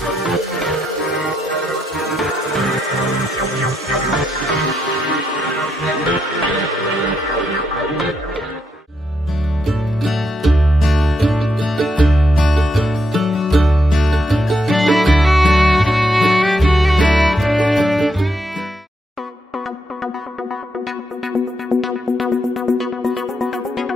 I'm sorry.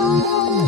Oh.